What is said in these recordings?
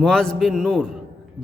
মোয়াজ বিন নূর,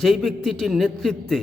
যেই ব্যক্তিটির নেতৃত্বে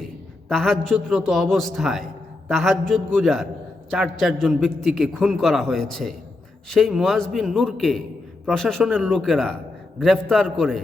তাহাজ্জুদরত অবস্থায় তাহাজ্জুদ গুজার চার চারজন ব্যক্তিকে খুন করা হয়েছে, সেই মোয়াজ বিন নূরকে প্রশাসনের লোকেরা গ্রেফতার করে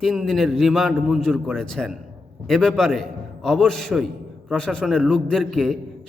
তিন দিনের রিমান্ড মঞ্জুর করেছেন। এ ব্যাপারে অবশ্যই প্রশাসনের লোকদেরকে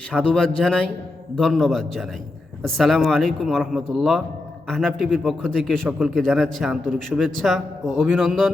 সাধুবাদ জানাই, ধন্যবাদ জানাই। আসসালামু আলাইকুম রহমতুল্লাহ। আহনাব টিভির পক্ষ থেকে সকলকে জানাচ্ছে আন্তরিক শুভেচ্ছা ও অভিনন্দন।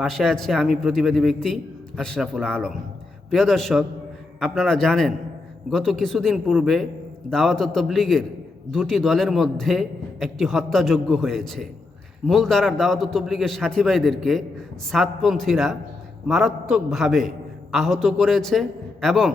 পাশে আছে আমি প্রতিবাদী ব্যক্তি আশরাফুল আলম। প্রিয় দর্শক, আপনারা জানেন, গত কিছুদিন পূর্বে দাওয়াত তবলিগের দুটি দলের মধ্যে একটি হত্যাযজ্ঞ হয়েছে। মূল ধারার দাওয়াত তবলিগের সাথী ভাইদেরকে সাতপন্থীরা মারাত্মকভাবে আহত করেছে এবং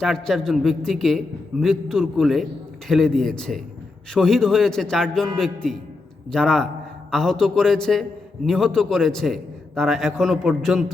চার চারজন ব্যক্তিকে মৃত্যুর কোলে ঠেলে দিয়েছে। শহীদ হয়েছে চারজন ব্যক্তি। যারা আহত করেছে, নিহত করেছে, তারা এখনও পর্যন্ত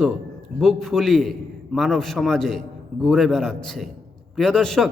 বুক ফুলিয়ে মানব সমাজে ঘুরে বেড়াচ্ছে। প্রিয় দর্শক,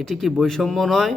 এটি কি বৈষম্য নয়?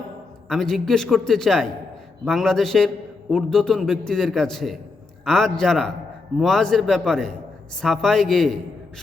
আমি জিজ্ঞেস করতে চাই বাংলাদেশের ঊর্ধ্বতন ব্যক্তিদের কাছে। আজ যারা মোয়াজের ব্যাপারে সাফাই গিয়ে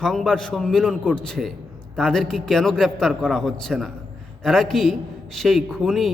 সংবাদ সম্মেলন করছে, তাদের কি কেন গ্রেপ্তার করা হচ্ছে না? এরা কি সেই খুনি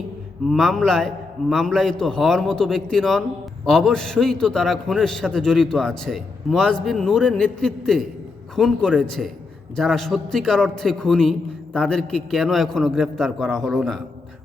মামলায় মামলায়িত হওয়ার মতো ব্যক্তি নন, অবশ্যই তো তারা খুনের সাথে জড়িত আছে। মোয়াজবিন নূরের নেতৃত্বে খুন করেছে। যারা সত্যিকার অর্থে খুনি, তাদেরকে কেন এখনও গ্রেপ্তার করা হলো না?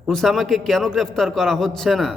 উসামাকে কেন গ্রেপ্তার করা হচ্ছে না?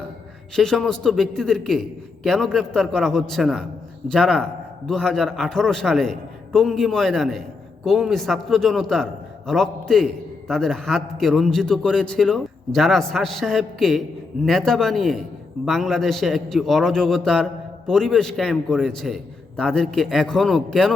সে সমস্ত ব্যক্তিদেরকে কেন গ্রেপ্তার করা হচ্ছে না? যারা দু হাজার আঠারো সালে টঙ্গী ময়দানে কৌমি ছাত্র জনতার রক্তে তাদের হাতকে রঞ্জিত করেছিল, যারা সার সাহেবকে নেতা বানিয়ে বাংলাদেশে একটি অরাজকতার পরিবেশ কায়েম করেছে। তাদেরকে এখনও কেন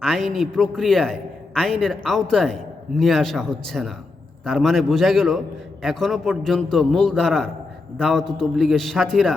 আইনি প্রক্রিয়ায়, আইনের আওতায় নিয়ে আসা হচ্ছে না? তার মানে বোঝা গেল এখনও পর্যন্ত মূলধারার দাওয়াত তবলিগের সাথীরা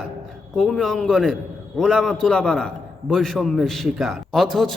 কৌমি অঙ্গনের ওলামা তুলাবারা বৈষম্যের শিকার। অথচ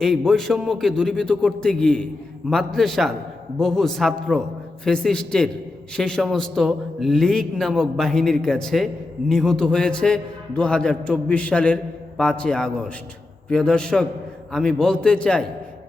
এই বৈষম্যকে দূরীভূত করতে গিয়ে মাদ্রাসার বহু ছাত্র ফেসিস্টের সেই সমস্ত লীগ নামক বাহিনীর কাছে নিহত হয়েছে দু হাজার চব্বিশ সালের পাঁচই আগস্ট। প্রিয় দর্শক, আমি বলতে চাই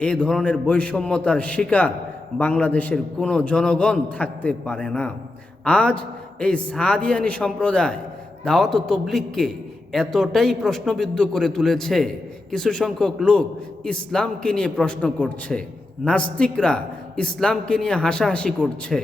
এই ধরনের বৈষম্যতার শিকার বাংলাদেশের কোনো জনগণ থাকতে পারে না। আজ এই সাদিয়ানি সম্প্রদায় দাওয়াত ও তবলিগকে এতটাই প্রশ্নবিদ্ধ করে তুলেছে, কিছু সংখ্যক লোক ইসলামকে নিয়ে প্রশ্ন করছে। নাস্তিকরা ইসলামকে নিয়ে হাসাহাসি করছে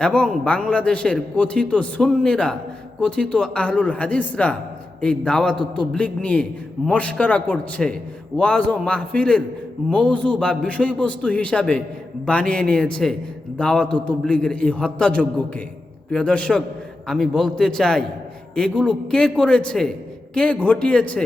এবং বাংলাদেশের কথিত সুন্নিরা, কথিত আহলুল হাদিসরা এই দাওয়াত তবলিগ নিয়ে মস্করা করছে। ওয়াজ ও মাহফিলের মৌজু বা বিষয়বস্তু হিসাবে বানিয়ে নিয়েছে দাওয়াত তবলিগের এই হত্যাযজ্ঞকে। প্রিয় দর্শক, আমি বলতে চাই, এগুলো কে করেছে, কে ঘটিয়েছে?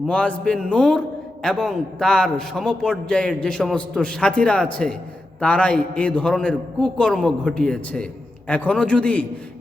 মোয়াজবিন নূর এবং তার সমপর্যায়ের যে সমস্ত সাথীরা আছে, তারাই এ ধরনের কুকর্ম ঘটিয়েছে। এখনও যদি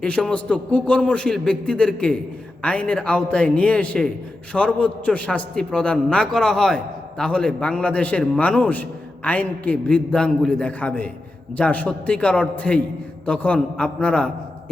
এ সমস্ত কুকর্মশীল ব্যক্তিদেরকে আইনের আওতায় নিয়ে এসে সর্বোচ্চ শাস্তি প্রদান না করা হয়, তাহলে বাংলাদেশের মানুষ আইনকে বৃদ্ধাঙ্গুলি দেখাবে, যা সত্যিকার অর্থেই তখন আপনারা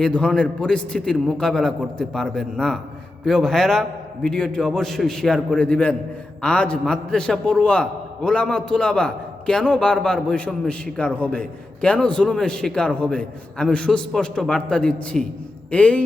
এ ধরনের পরিস্থিতির মোকাবেলা করতে পারবেন না। প্রিয় ভাইয়েরা ভিডিওটি অবশ্যই শেয়ার করে দিবেন। আজ মাদ্রাসা পড়ুয়া, ওলামা তুলাবা কেন বারবার বৈষম্যের শিকার হবে? কেন জুলুমের শিকার হবে? আমি সুস্পষ্ট বার্তা দিচ্ছি। এই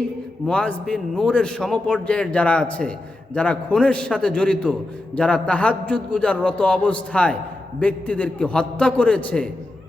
মোয়াজবিন নূরের সমপর্যায়ের যারা আছে, যারা খুনের সাথে জড়িত, যারা তাহাজ্জুদ গুজার রত অবস্থায় ব্যক্তিদেরকে হত্যা করেছে,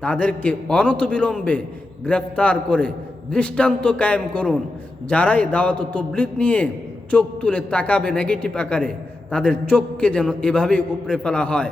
তাদেরকে অনতবিলম্বে গ্রেফতার করে দৃষ্টান্ত কায়েম করুন। যারাই দাওয়াত তবলিক নিয়ে চোখ তুলে তাকাবে নেগেটিভ আকারে, তাদের চোখকে যেন এভাবেই উপড়ে ফেলা হয়।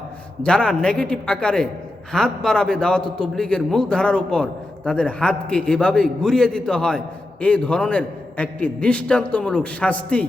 যারা নেগেটিভ আকারে হাত বাড়াবে দাওয়াত তবলিগের মূল ধারার উপর, তাদের হাতকে এভাবেই ঘুরিয়ে দিতে হয়। এই ধরনের একটি দৃষ্টান্তমূলক শাস্তি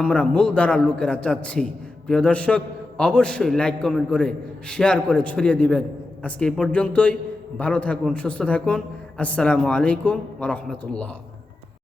আমরা মূল ধারার লোকেরা চাচ্ছি। প্রিয় দর্শক, অবশ্যই লাইক কমেন্ট করে শেয়ার করে ছড়িয়ে দিবেন। আজকে এই পর্যন্তই। ভালো থাকুন, সুস্থ থাকুন। আসসালামু আলাইকুম রহমতুল্লাহ।